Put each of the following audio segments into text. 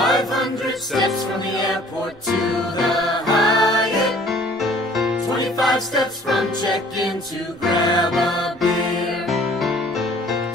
500 steps from the airport to the Hyatt. 25 steps from check-in to grab a beer.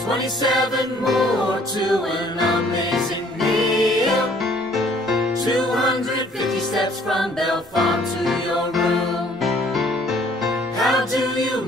27 more to an amazing meal. 250 steps from Bell Farm to your room. How do you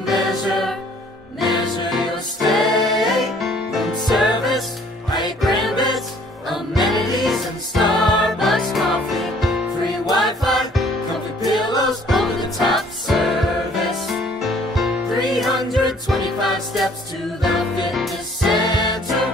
325 steps to the fitness center.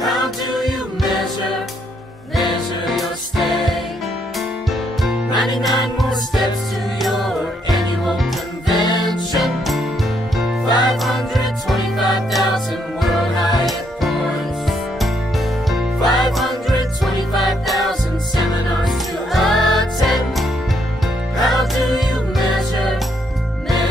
How do you measure, measure your stay? 99 more steps to your